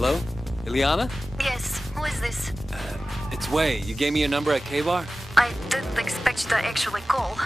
Hello? Ilyana? Yes, who is this? Uh, it's Wei. You gave me your number at K-Bar? I didn't expect you to actually call.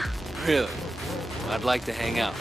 Really? I'd like to hang out.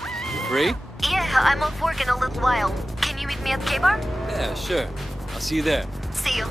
Free? Yeah, I'm off work in a little while. Can you meet me at K-Bar? Yeah, sure. I'll see you there. See you.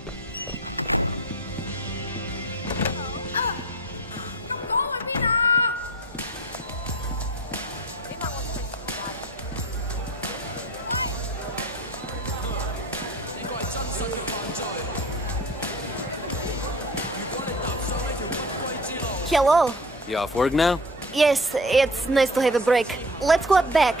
Hello. You off work now? Yes, it's nice to have a break. Let's go out back.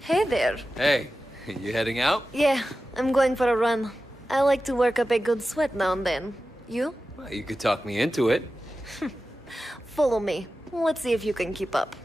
Hey there. Hey, you heading out? Yeah, I'm going for a run. I like to work up a good sweat now and then. You? Well, you could talk me into it. Follow me. Let's see if you can keep up.